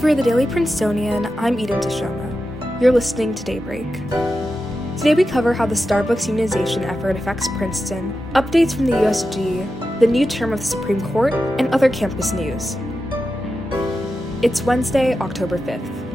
For the Daily Princetonian, I'm Eden Tashoma. You're listening to Daybreak. Today we cover how the Starbucks unionization effort affects Princeton, updates from the USG, the new term of the Supreme Court, and other campus news. It's Wednesday, October 5th.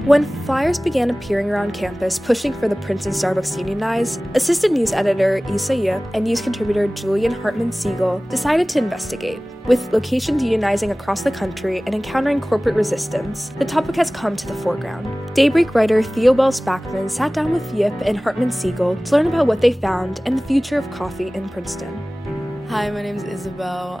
When flyers began appearing around campus pushing for the Princeton Starbucks unionize, assistant news editor Isa Yip and news contributor Julian Hartman Siegel decided to investigate. With locations unionizing across the country and encountering corporate resistance, the topic has come to the foreground. Daybreak writer Theobald Spackman sat down with Yip and Hartman Siegel to learn about what they found and the future of coffee in Princeton. Hi, my name is Isabel.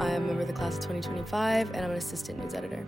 I am a member of the class of 2025, and I'm an assistant news editor.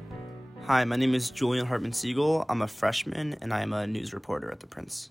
Hi, my name is Julian Hartman Siegel. I'm a freshman and I am a news reporter at the Prince.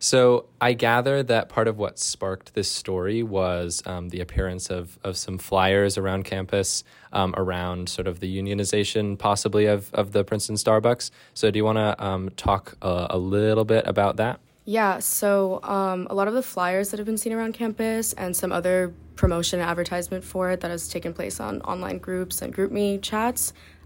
So I gather that part of what sparked this story was um, the appearance of, of some flyers around campus um, around sort of the unionization possibly of, of the Princeton Starbucks. So do you want to um, talk a, a, little bit about that? Yeah, so um, a lot of the flyers that have been seen around campus and some other promotion and advertisement for it that has taken place on online groups and GroupMe chats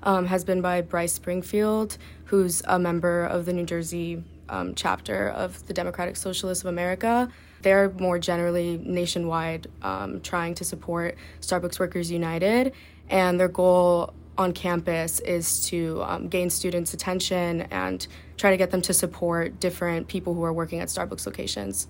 um, has been by Bryce Springfield, who's a member of the New Jersey um, chapter of the Democratic Socialists of America. They're more generally nationwide um, trying to support Starbucks Workers United, and their goal on campus is to um, gain students' attention and try to get them to support different people who are working at Starbucks locations.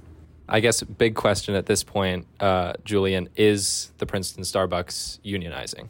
I guess big question at this point, uh, Julian, is the Princeton Starbucks unionizing?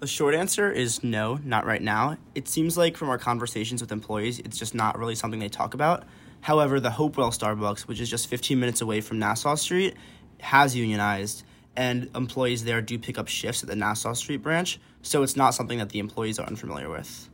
The short answer is no, not right now. It seems like from our conversations with employees, it's just not really something they talk about. However, the Hopewell Starbucks, which is just 15 minutes away from Nassau Street, has unionized, and employees there do pick up shifts at the Nassau Street branch, so it's not something that the employees are unfamiliar with.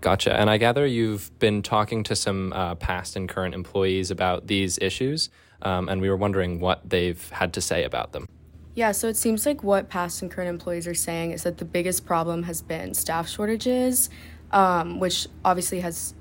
Gotcha. And I gather you've been talking to some uh, past and current employees about these issues, um, and we were wondering what they've had to say about them. Yeah, so it seems like what past and current employees are saying is that the biggest problem has been staff shortages, um, which obviously has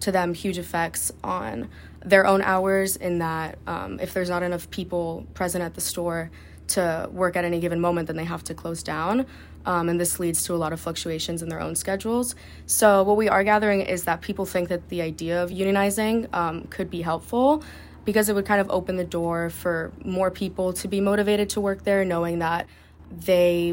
to them huge effects on their own hours, in that um, if there's not enough people present at the store to work at any given moment, then they have to close down. Um, and this leads to a lot of fluctuations in their own schedules. So, what we are gathering is that people think that the idea of unionizing um, could be helpful because it would kind of open the door for more people to be motivated to work there, knowing that they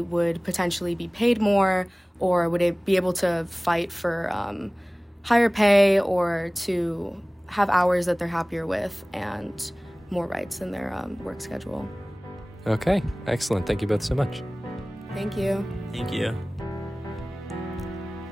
would potentially be paid more or would it be able to fight for um, higher pay or to have hours that they're happier with and more rights in their um, work schedule. Okay, excellent. Thank you both so much. Thank you. Thank you.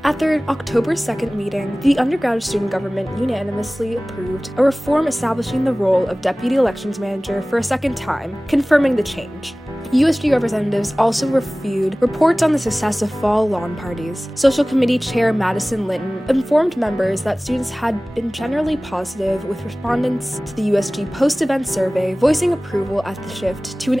At their October 2nd meeting, the undergraduate student government unanimously approved a reform establishing the role of deputy elections manager for a second time, confirming the change. USG representatives also reviewed reports on the success of fall lawn parties. Social Committee Chair Madison Linton informed members that students had been generally positive, with respondents to the USG post event survey voicing approval at the shift to an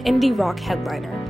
indie rock headliner.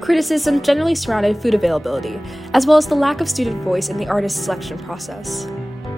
Criticism generally surrounded food availability, as well as the lack of student voice in the artist selection process.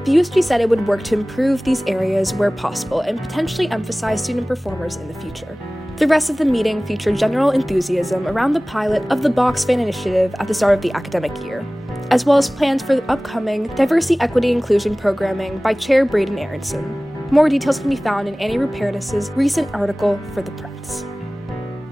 The USG said it would work to improve these areas where possible and potentially emphasize student performers in the future. The rest of the meeting featured general enthusiasm around the pilot of the Box Fan Initiative at the start of the academic year, as well as plans for the upcoming Diversity, Equity, Inclusion programming by Chair Braden Aronson. More details can be found in Annie Rupernis's recent article for The Prince.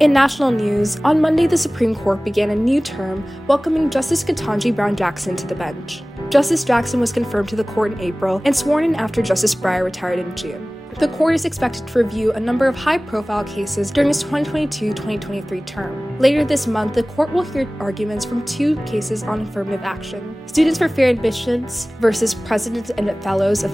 In national news, on Monday, the Supreme Court began a new term, welcoming Justice Ketanji Brown Jackson to the bench. Justice Jackson was confirmed to the court in April and sworn in after Justice Breyer retired in June. The court is expected to review a number of high profile cases during its 2022 2023 term. Later this month, the court will hear arguments from two cases on affirmative action Students for Fair Admissions versus Presidents and Fellows of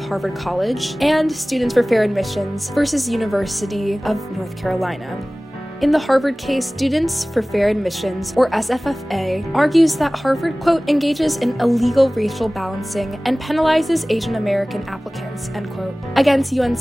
Harvard College, and Students for Fair Admissions versus University of North Carolina. In the Harvard case, Students for Fair Admissions, or SFFA, argues that Harvard, quote, engages in illegal racial balancing and penalizes Asian American applicants, end quote. Against UNC,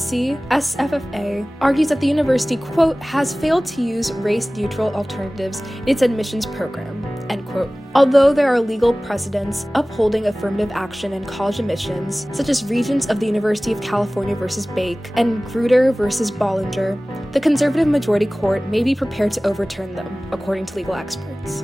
SFFA argues that the university, quote, has failed to use race neutral alternatives in its admissions program, end quote. Although there are legal precedents upholding affirmative action in college admissions, such as Regents of the University of California versus Bakke and Grutter versus Bollinger, the conservative majority court may be prepared to overturn them, according to legal experts.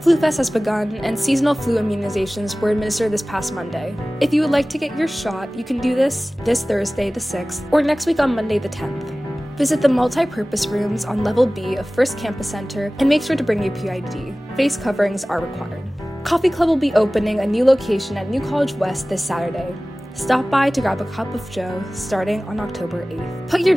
Flu FluFest has begun, and seasonal flu immunizations were administered this past Monday. If you would like to get your shot, you can do this this Thursday, the 6th, or next week on Monday, the 10th. Visit the multi-purpose rooms on level B of Frist Campus Center and make sure to bring your PID. Face coverings are required. Coffee Club will be opening a new location at New College West this Saturday. Stop by to grab a cup of joe starting on October 8th. Put your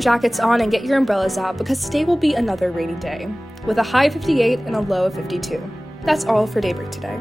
jackets on and get your umbrellas out because today will be another rainy day, with a high of 58 and a low of 52. That's all for Daybreak today.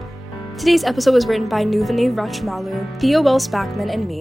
Today's episode was written by Nuvani Rachmalu, Theo Wells Backman, and me,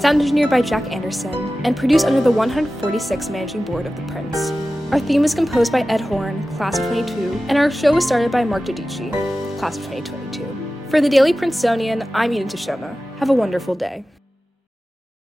sound engineered by Jack Anderson, and produced under the 146 Managing Board of the Prince. Our theme was composed by Ed Horn, Class of 22, and our show was started by Mark Dedici, Class of 2022. For the Daily Princetonian, I'm Eden Tashoma. Have a wonderful day.